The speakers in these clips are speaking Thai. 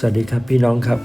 สวัสดีครับพี่น้องครับ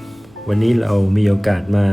วันนี้เรามีโอกาสมา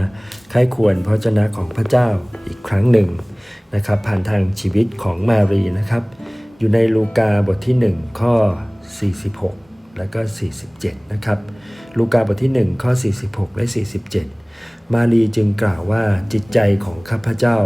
ค่ายควรพระเจนะของพระเจ้าอีกครั้งหนึ่งนะครับ ผ่านทางชีวิตของมารีนะครับ อยู่ในลูกาบทที่ 1 ข้อ 46 และก็ 47 นะครับ ลูกาบทที่ 1 ข้อ 46 และ 47 มารีจึงกล่าวว่าจิตใจของข้าพเจ้า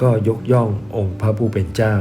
ก็ยกย่ององค์พระผู้เป็นเจ้า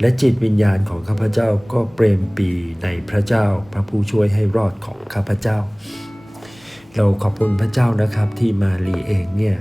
และจิตวิญญาณของข้าพเจ้าก็เปรมปีในพระเจ้าพระผู้ช่วยให้รอดของข้าพเจ้า เราขอบคุณพระเจ้านะครับที่มารีเองเนี่ย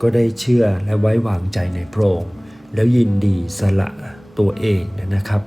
ก็ได้เชื่อและไว้วางใจในพระองค์แล้วยินดีสละตัวเองนะครับ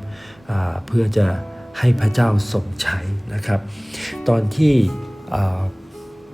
เพื่อจะให้พระเจ้าทรงใช้นะครับ ตอนที่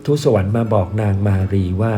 ทูตสวรรค์มาบอกนางมารีว่า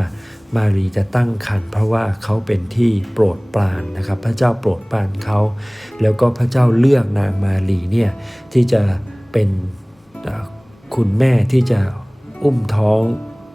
มารีจะตั้งครรภ์เพราะว่าเขาเป็นที่โปรดปรานนะครับ พระเจ้าโปรดปรานเขา แล้วก็พระเจ้าเลือกนางมารีเนี่ยที่จะเป็นคุณแม่ที่จะอุ้มท้อง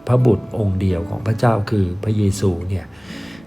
พระบุตรองค์เดียวของพระเจ้าคือพระเยซูเนี่ย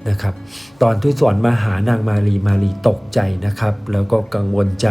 นะครับ ตอนทูตสวรรค์มาหานางมารีมารีตกใจนะครับ แล้วก็กังวลใจ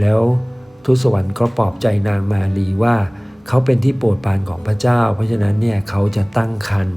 แล้วทูตสวรรค์ก็ปลอบใจนางมารีว่า เขาเป็นที่โปรดปรานของพระเจ้า เพราะฉะนั้นเนี่ยเขาจะตั้งครรภ์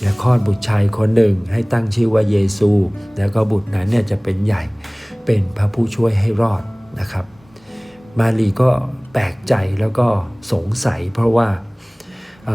และคลอดบุตรชายคนหนึ่งให้ตั้งชื่อว่าเยซู แล้วก็บุตรนั้นเนี่ยจะเป็นใหญ่เป็นพระผู้ช่วยให้รอดนะครับ มารีก็แปลกใจแล้วก็สงสัย เพราะว่าเ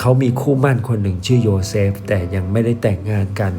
เขามีคู่มั่นคนหนึ่งชื่อโยเซฟ แต่ยังไม่ได้แต่งงานกัน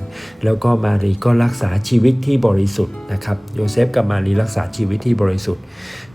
แล้วก็มารีก็รักษาชีวิตที่บริสุทธิ์นะครับโยเซฟกับมารีรักษาชีวิตที่บริสุทธิ์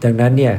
ดังนั้นเนี่ย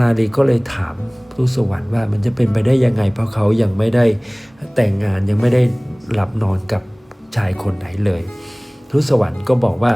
มารีก็เลยถาม ทูตสวรรค์ว่ามันจะเป็นไปได้ยังไง เพราะเขายังไม่ได้แต่งงานยังไม่ได้หลับนอนกับชายคนไหนเลยทูตสวรรค์ก็บอกว่า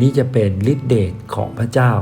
นี่จะเป็นฤทธิเดชของพระเจ้า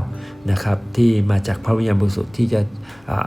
นะครับ ที่มาจากพระวิญญาณบริสุทธิ์ที่จะ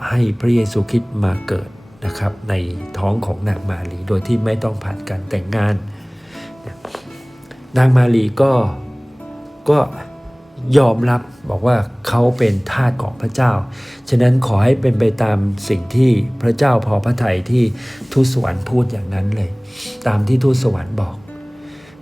ให้พระเยซูคริสต์มาเกิดนะครับ ในท้องของนางมารีโดยที่ไม่ต้องผ่านการแต่งงาน นางมารีก็ก็ ยอมรับบอกว่าเขาเป็นทาสของพระเจ้า ฉะนั้นขอให้เป็นไปตามสิ่งที่พระเจ้าพอพระทัยที่ทูตสวรรค์พูดอย่างนั้นเลย ตามที่ทูตสวรรค์บอก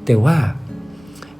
แต่ว่า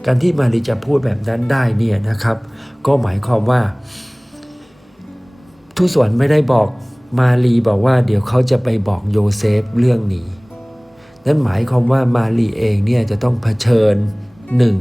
การที่มารีจะพูดแบบนั้นได้เนี่ยนะครับ ก็หมายความว่า ทูตสวรรค์ไม่ได้บอกมารีบอกว่า เดี๋ยวเขาจะไปบอกโยเซฟเรื่องนี้ นั่นหมายความว่ามารีเองเนี่ยจะต้องเผชิญหนึ่ง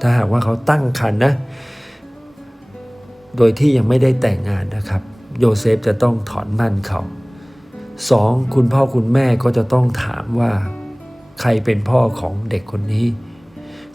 ถ้าหากว่าเขาตั้งครรภ์นะ โดยที่ยังไม่ได้แต่งงานนะครับ โยเซฟจะต้องถอนมั่นเขาสองคุณพ่อคุณแม่ก็จะต้องถามว่า ใครเป็นพ่อของเด็กคนนี้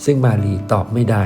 ซึ่งมารีตอบไม่ได้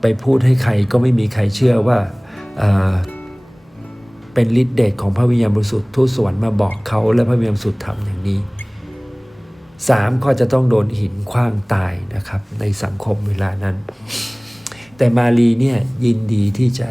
ไปพูดให้ใครก็ไม่มีใครเชื่อว่าเเป็นฤทธิ์เดชของพระวิญญาณบริสุทธิ์ทูตสวรรค์มาบอกเขาและพระวิญญาณบริสุทธิ์ทำอย่างนี้สามก็จะต้องโดนหินคว้างตายนะครับ ในสังคมเวลานั้น แต่มารีเนี่ยยินดีที่จะ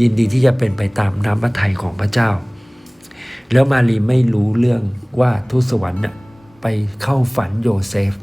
ยินดีที่จะเป็นไปตามน้ำพระทัยของพระเจ้า แล้วมารีไม่รู้เรื่องว่าทูตสวรรค์น่ะไปเข้าฝันโยเซฟ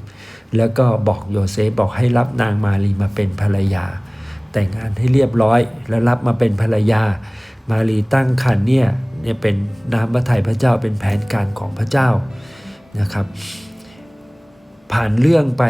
แล้วก็บอกโยเซฟบอกให้รับนางมารีมาเป็นภรรยา แต่งงานให้เรียบร้อย แล้วรับมาเป็นภรรยา มารีตั้งครรภ์เนี่ยเนี่ยเป็นน้ำพระทัยพระเจ้าเป็นแผนการของพระเจ้านะครับ ผ่านเรื่องไป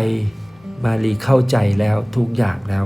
มารีเข้าใจแล้วทุกอย่างแล้ว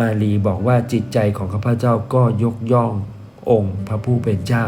มารีบอกว่าจิตใจของข้าพเจ้าก็ยกย่ององค์พระผู้เป็นเจ้า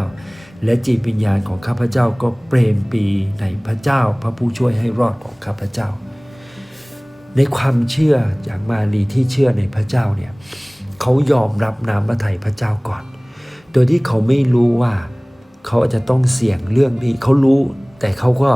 และจิตวิญญาณของข้าพเจ้าก็เปรมปีในพระเจ้า พระผู้ช่วยให้รอดของข้าพเจ้า ในความเชื่ออย่างมารีที่เชื่อในพระเจ้าเนี่ยเขายอมรับน้ำพระทัยพระเจ้าก่อน โดยที่เขาไม่รู้ว่าเขาอาจจะต้องเสี่ยงเรื่องนี้เขารู้แต่เขาก็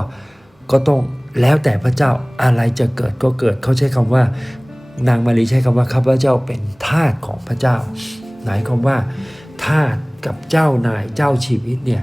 ก็ต้องแล้วแต่พระเจ้าอะไรจะเกิดก็เกิดเขาใช้คำว่า นางมารีใช้คำว่าข้าพเจ้าเป็นทาสของพระเจ้า หมายความว่าทาสกับเจ้านายเจ้าชีวิตเนี่ย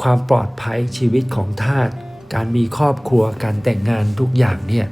ความปลอดภัยชีวิตของทาสการมีครอบครัวการแต่งงานทุกอย่างเนี่ย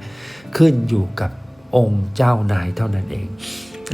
ขึ้นอยู่กับองค์เจ้านายเท่านั้นเอง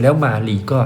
แล้วมารีก็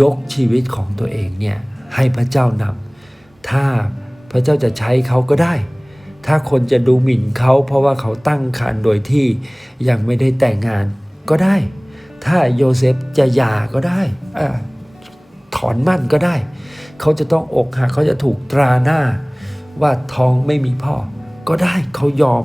ยกชีวิตของตัวเองเนี่ยให้พระเจ้านำถ้าพระเจ้าจะใช้เขาก็ได้ ถ้าคนจะดูหมิ่นเขาเพราะว่าเขาตั้งครรภ์โดยที่ยังไม่ได้แต่งงาน ก็ได้ ถ้าโยเซฟจะหย่าก็ได้อถอนมั่นก็ได้ เขาจะต้องอกหักเขาจะถูกตราหน้า ว่าท้องไม่มีพ่อ ก็ได้เขายอม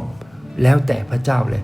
แล้วแต่พระเจ้าเลย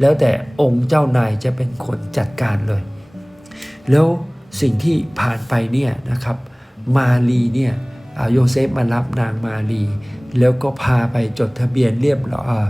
แล้วแต่องค์เจ้านายจะเป็นคนจัดการเลย แล้วสิ่งที่ผ่านไปเนี่ยนะครับ มารีเนี่ย อาโยเซฟมารับนางมารีแล้วก็พาไปจดทะเบียนเรียบร้อย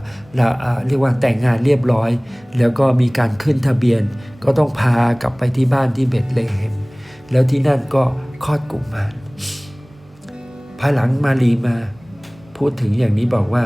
เรียกว่าแต่งงานเรียบร้อย แล้วก็มีการขึ้นทะเบียน ก็ต้องพากลับไปที่บ้านที่เบธเลเฮมแล้วที่นั่นก็คลอดกุมารภายหลังมารีมา พูดถึงอย่างนี้บอกว่า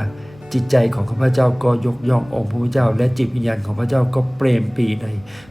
จิตใจของข้าพเจ้าก็ยกย่ององค์พระผู้เจ้า และจิตวิญญาณของพระเจ้าก็เปรมปีใน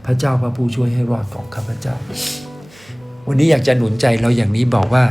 พระเจ้าพระผู้ช่วยให้รอดของข้าพเจ้า วันนี้อยากจะหนุนใจเราอย่างนี้บอกว่า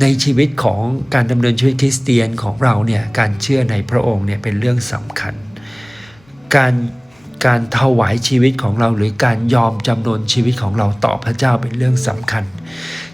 ในชีวิตของการดำเนินชีวิตคริสเตียนของเราเนี่ยการเชื่อในพระองค์เนี่ยเป็นเรื่องสำคัญ การการถวายชีวิตของเราหรือการยอมจำนนชีวิตของเราต่อพระเจ้าเป็นเรื่องสำคัญ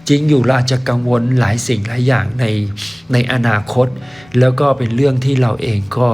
จริงอยู่เราอาจจะกังวลหลายสิ่งหลายอย่างในในอนาคต แล้วก็เป็นเรื่องที่เราเองก็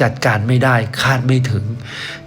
จัดการไม่ได้คาดไม่ถึง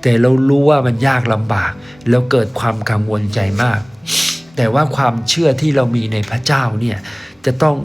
แต่เรารู้ว่ามันยากลำบาก แล้วเกิดความกังวลใจมาก แต่ว่าความเชื่อที่เรามีในพระเจ้าเนี่ยจะต้อง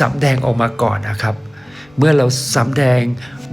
สำแดงออกมาก่อนนะครับ เมื่อเราสำแดง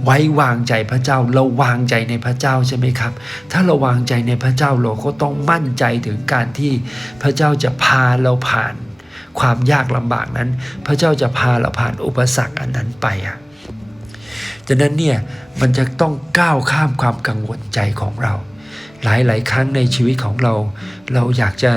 ไว้วางใจพระเจ้า เราวางใจในพระเจ้าใช่ไหมครับ ถ้าเราวางใจในพระเจ้าเราก็ต้องมั่นใจถึงการที่พระเจ้าจะพาเราผ่าน ความยากลำบากนั้น พระเจ้าจะพาเราผ่านอุปสรรคอันนั้นไปอะฉะนั้นเนี่ยมันจะต้องก้าวข้ามความกังวลใจของเรา หลายๆ ครั้งในชีวิตของเรา เราอยากจะ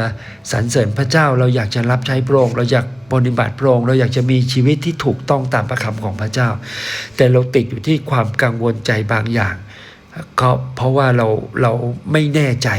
สรรเสริญพระเจ้า เราอยากจะรับใช้พระองค์เราอยากปฏิบัติพระองค์เราอยากจะมีชีวิตที่ถูกต้องตามประคำของพระเจ้า แต่เราติดอยู่ที่ความกังวลใจบางอย่างก็เพราะว่าเราเราไม่แน่ใจ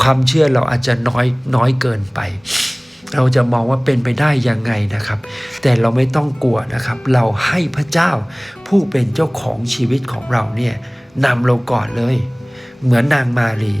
ความเชื่อเราอาจจะน้อยน้อยเกินไป เราจะมองว่าเป็นไปได้ยังไงนะครับ แต่เราไม่ต้องกลัวนะครับ เราให้พระเจ้าผู้เป็นเจ้าของชีวิตของเราเนี่ยนำเราก่อนเลย เหมือนนางมารี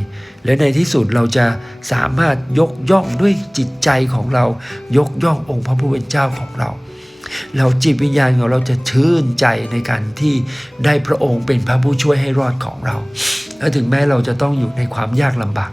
และในที่สุดเราจะสามารถยกย่องด้วยจิตใจของเรา ยกย่ององค์พระผู้เป็นเจ้าของเรา เราจิตวิญญาณของเราจะชื่นใจในการที่ได้พระองค์เป็นพระผู้ช่วยให้รอดของเรา และถึงแม้เราจะต้องอยู่ในความยากลำบาก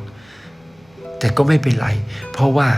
แต่ก็ไม่เป็นไร เพราะว่า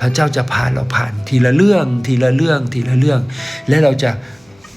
พระเจ้าจะพาเราผ่านทีละเรื่องทีละเรื่องทีละเรื่อง และเราจะ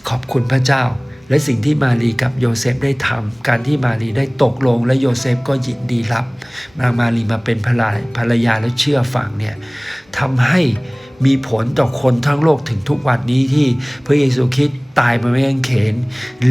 ขอบคุณพระเจ้า และสิ่งที่มารีกับโยเซฟได้ทำการที่มารีได้ตกลง และโยเซฟก็ยินดีรับนางมารีมาเป็นภรรยาภรรยาแล้วเชื่อฟังเนี่ยทำให้มีผลต่อคนทั้งโลกถึงทุกวันนี้ที่พระเยซูคริสต์ตายบนไม้กางเขน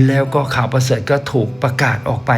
แล้วก็ข่าวประเสริฐก็ถูกประกาศออกไป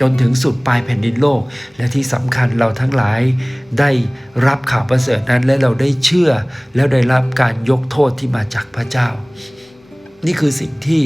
จนถึงสุดปลายแผ่นดินโลก และที่สำคัญเราทั้งหลายได้รับข่าวประเสริฐนั้นและเราได้เชื่อแล้วได้รับการยกโทษที่มาจากพระเจ้า นี่คือสิ่งที่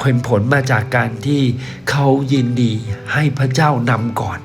ผลผลมาจากการที่เขายินดีให้พระเจ้านำก่อน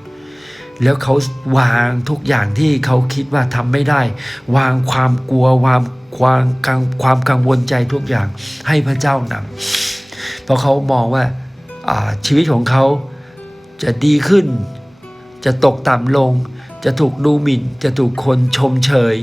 แล้วเขาวางทุกอย่างที่เขาคิดว่าทำไม่ได้ วางความกลัววางความกังความกังวลใจทุกอย่างให้พระเจ้านำเพราะเขามองว่าอ่าชีวิตของเขาจะดีขึ้น จะตกต่ำลง จะถูกดูหมิ่น จะถูกคนชมเชย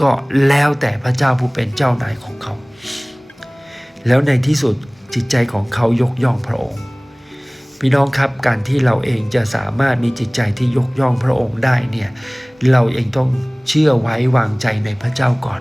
ก็แล้วแต่พระเจ้าผู้เป็นเจ้านายของเขา แล้วในที่สุดจิตใจของเขายกย่องพระองค์ พี่น้องครับการที่เราเองจะสามารถมีจิตใจที่ยกย่องพระองค์ได้เนี่ยเราเองต้องเชื่อไว้วางใจในพระเจ้าก่อน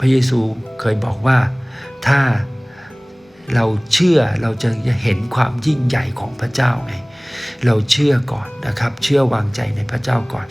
พระเยซูเคยบอกว่าถ้าเราเชื่อเราจะเห็นความยิ่งใหญ่ของพระเจ้าไง เราเชื่อก่อนนะครับ เชื่อวางใจในพระเจ้าก่อน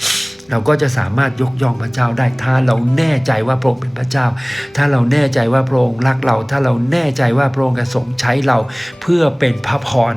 เราก็จะสามารถยกย่องพระเจ้าได้ ถ้าเราแน่ใจว่าพระองค์เป็นพระเจ้า ถ้าเราแน่ใจว่าพระองค์รักเรา ถ้าเราแน่ใจว่าพระองค์จะทรงใช้เราเพื่อเป็นพระพร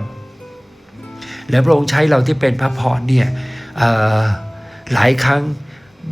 และพระองค์ใช้เราที่เป็นพระพรเนี่ยหลายครั้ง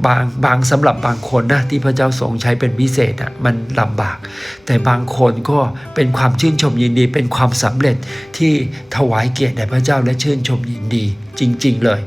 บางบางสำหรับบางคนนะที่พระเจ้าทรงใช้เป็นพิเศษอะมันลำบาก แต่บางคนก็เป็นความชื่นชมยินดีเป็นความสำเร็จที่ถวายเกียรติแด่พระเจ้าและชื่นชมยินดีจริง ๆ เลย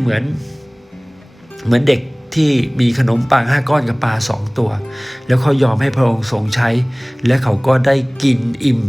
เหมือน เหมือนเด็กที่มีขนมปังห้าก้อนกับปลาสองตัว แล้วเขายอมให้พระองค์ทรงใช้ และเขาก็ได้กินอิ่ม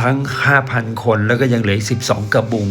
ทั้ง 5,000 คนแล้วก็ยังเหลือ 12 กระบุง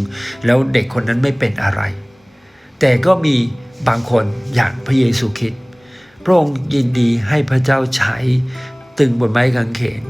แล้วเด็กคนนั้นไม่เป็นอะไร แต่ก็มีบางคนอย่างพระเยซูคริสต์พระองค์ยินดีให้พระเจ้าใช้ตึงบนไม้กางเขน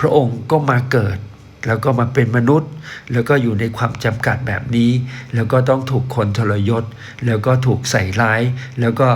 พระองค์ก็มาเกิด แล้วก็มาเป็นมนุษย์ แล้วก็อยู่ในความจำกัดแบบนี้ แล้วก็ต้องถูกคนทรยศ แล้วก็ถูกใส่ร้าย แล้วก็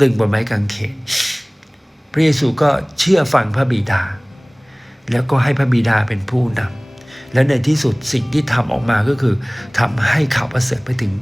ตึงบนไม้กางเขนพระเยซูก็เชื่อฟังพระบิดา แล้วก็ให้พระบิดาเป็นผู้นำและในที่สุดสิ่งที่ทำออกมาก็คือทำให้ข่าวประเสริฐไปถึง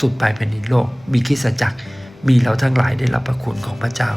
สุดปลายแผ่นดินโลก มีคริสตจักรมีเราทั้งหลายได้รับพระคุณของพระเจ้า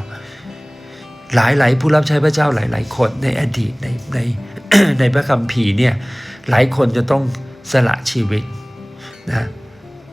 หลายหลายผู้รับใช้พระเจ้าหลาย ๆ คนในอดีตในใน ในพระคัมภีร์เนี่ยหลายคนจะต้องสละชีวิตนะ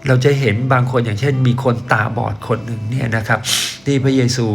เราจะเห็นบางคนอย่างเช่น มีคนตาบอดคนหนึ่งเนี่ยนะครับที่พระเยซู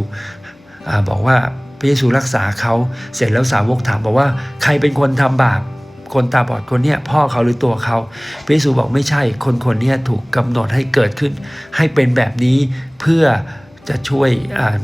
อบอกว่าพระเยซูรักษาเขาเสร็จแล้วสาวกถามบอกว่าใครเป็นคนทำบาปคนตาบอดคนเนี้ยพ่อเขาหรือตัวเขาพระเยซูบอกไม่ใช่ คนคนนี้ถูกกำหนดให้เกิดขึ้น ให้เป็นแบบนี้เพื่อจะช่วย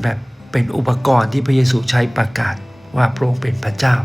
แบบเป็นอุปกรณ์ที่พระเยซูใช้ประกาศว่าพระองค์เป็นพระเจ้า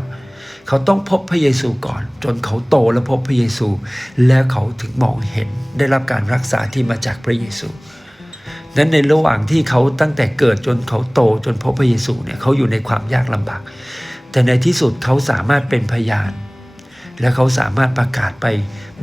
เขาต้องพบพระเยซูก่อน จนเขาโตแล้วพบพระเยซู แล้วเขาถึงมองเห็นได้รับการรักษาที่มาจากพระเยซูนั้นในระหว่างที่เขาตั้งแต่เกิดจนเขาโตจนพบพระเยซูเนี่ยเขาอยู่ในความยากลำบาก แต่ในที่สุดเขาสามารถเป็นพยาน และเขาสามารถประกาศไป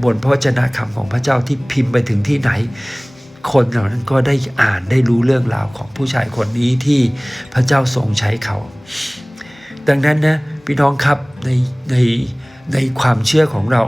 บนพระวจนะคำของพระเจ้าที่พิมพ์ไปถึงที่ไหน คนเหล่านั้นก็ได้อ่านได้รู้เรื่องราวของผู้ชายคนนี้ที่พระเจ้าทรงใช้เขา ดังนั้นนะ พี่น้องครับในในในความเชื่อของเรา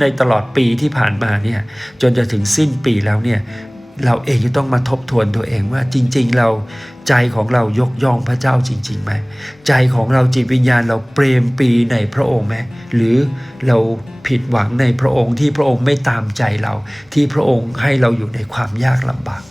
ในตลอดปีที่ผ่านมาเนี่ยจนจะถึงสิ้นปีแล้วเนี่ยเราเองจะต้องมาทบทวนตัวเองว่าจริง ๆ เราใจของเรายกย่องพระเจ้าจริงๆไหมใจของเราจิตวิญญาณเราเปรมปีในพระองค์ไหมหรือเราผิดหวังในพระองค์ที่พระองค์ไม่ตามใจเรา ที่พระองค์ให้เราอยู่ในความยากลำบาก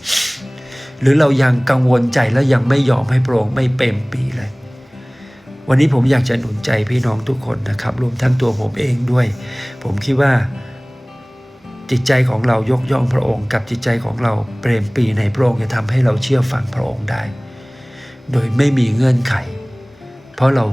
หรือเรายังกังวลใจและยังไม่ยอมให้พระองค์ไม่เปรมปีเลย วันนี้ผมอยากจะหนุนใจพี่น้องทุกคนนะครับ รวมทั้งตัวผมเองด้วย ผมคิดว่า จิตใจของเรายกย่องพระองค์ กับจิตใจของเราเปรมปีในพระองค์จะทำให้เราเชื่อฟังพระองค์ได้ โดยไม่มีเงื่อนไข เพราะเรา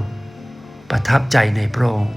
ประทับใจในพระองค์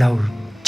เรา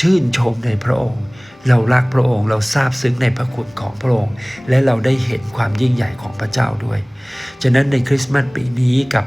ชื่นชมในพระองค์ เรารักพระองค์ เราซาบซึ้งในพระคุณของพระองค์ และเราได้เห็นความยิ่งใหญ่ของพระเจ้าด้วย ฉะนั้นในคริสต์มาสปีนี้กับ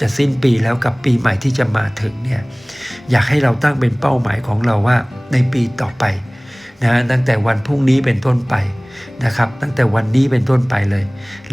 จะสิ้นปีแล้วกับปีใหม่ที่จะมาถึงเนี่ยอยากให้เราตั้งเป็นเป้าหมายของเราว่าในปีต่อไปนะตั้งแต่วันพรุ่งนี้เป็นต้นไป นะครับ ตั้งแต่วันนี้เป็นต้นไปเลย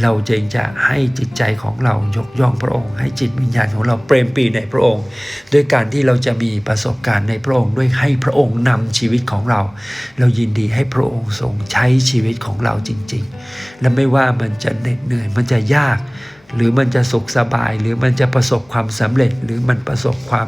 เราจึงจะให้จิตใจของเรายกย่องพระองค์ ให้จิตวิญญาณของเราเปรมปีในพระองค์ ด้วยการที่เราจะมีประสบการณ์ในพระองค์ด้วยให้พระองค์นำชีวิตของเรา เรายินดีให้พระองค์ทรงใช้ชีวิตของเราจริง ๆ และไม่ว่ามันจะเหน็ดเหนื่อยมันจะยากหรือมันจะสุขสบายหรือมันจะประสบความสำเร็จหรือมันประสบความ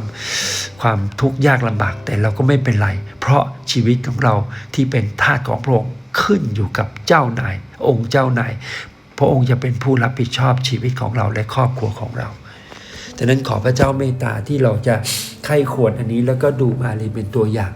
ความทุกข์ยากลำบาก แต่เราก็ไม่เป็นไร เพราะชีวิตของเราที่เป็นทาสของพระองค์ ขึ้นอยู่กับเจ้านาย องค์เจ้านายพระองค์จะเป็นผู้รับผิดชอบชีวิตของเราและครอบครัวของเราฉะนั้นขอพระเจ้าเมตตาที่เราจะไข้ควรอันนี้แล้วก็ดูมารีเป็นตัวอย่าง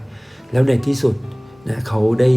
แล้วในที่สุดนะเขาได้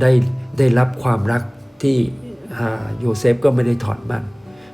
ได้ได้รับความรักที่โยเซฟก็ไม่ได้ถอดมัน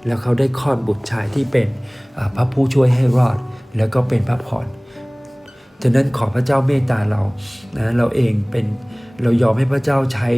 แล้วเขาได้คลอดบุตรชายที่เป็นพระผู้ช่วยให้รอด แล้วก็เป็นพระพรฉะนั้นขอพระเจ้าเมตตาเรานะเราเองเป็น เรายอมให้พระเจ้าใช้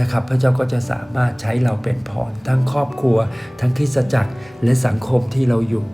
นะครับ พระเจ้าก็จะสามารถใช้เราเป็นพรทั้งครอบครัว ทั้งคริสตจักรและสังคมที่เราอยู่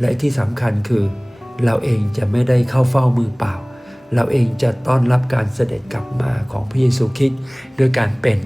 และที่สำคัญคือ เราเองจะไม่ได้เข้าเฝ้ามือเปล่า เราเองจะต้อนรับการเสด็จกลับมาของพระเยซูคริสต์ด้วยการเป็น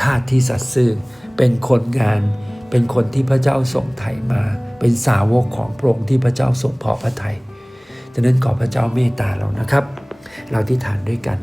ทาสที่สัตย์ซื่อเป็นคนงาน เป็นคนที่พระเจ้าส่งไถ่มา เป็นสาวกของพระองค์ที่พระเจ้าทรงพอพระทัยฉะนั้นขอพระเจ้าเมตตาเรานะครับ เราที่ฐานด้วยกัน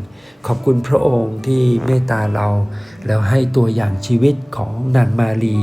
ขอบคุณพระองค์ที่เมตตาเรา แล้วให้ตัวอย่างชีวิตของนางมารี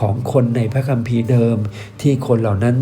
ของคนในพระคัมภีร์เดิม ที่คนเหล่านั้น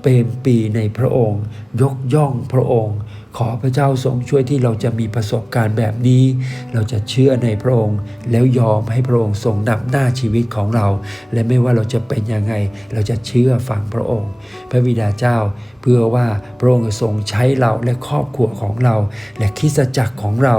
เปรมปีในพระองค์ ยกย่องพระองค์ ขอพระเจ้าทรงช่วยที่เราจะมีประสบการณ์แบบนี้ เราจะเชื่อในพระองค์ แล้วยอมให้พระองค์ทรงนำหน้าชีวิตของเรา และไม่ว่าเราจะเป็นยังไง เราจะเชื่อฟังพระองค์ พระบิดาเจ้า เพื่อว่าพระองค์ทรงใช้เราและครอบครัวของเรา และคริสตจักรของเรา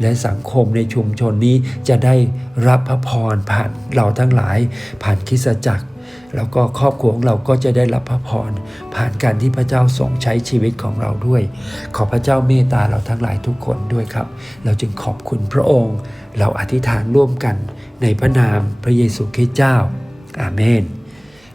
และสังคมในชุมชนนี้จะได้รับพระพรผ่านเราทั้งหลาย ผ่านคริสตจักร แล้วก็ครอบครัวของเราก็จะได้รับพระพรผ่านการที่พระเจ้าทรงใช้ชีวิตของเราด้วย ขอพระเจ้าเมตตาเราทั้งหลายทุกคนด้วยครับ เราจึงขอบคุณพระองค์ เราอธิษฐานร่วมกันในพระนามพระเยซูคริสต์เจ้า อาเมน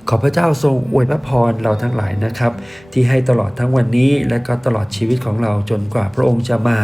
ขอพระเจ้าทรงอวยพระพรเราทั้งหลายนะครับ ที่ให้ตลอดทั้งวันนี้และก็ตลอดชีวิตของเราจนกว่าพระองค์จะมา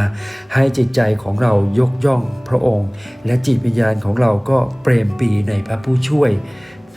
ให้จิตใจของเรายกย่องพระองค์ และจิตวิญญาณของเราก็เปรมปีในพระผู้ช่วย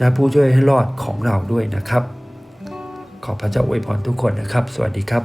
และผู้ช่วยให้รอดของเราด้วยนะครับ ขอพระเจ้าอวยพรทุกคนนะครับ สวัสดีครับ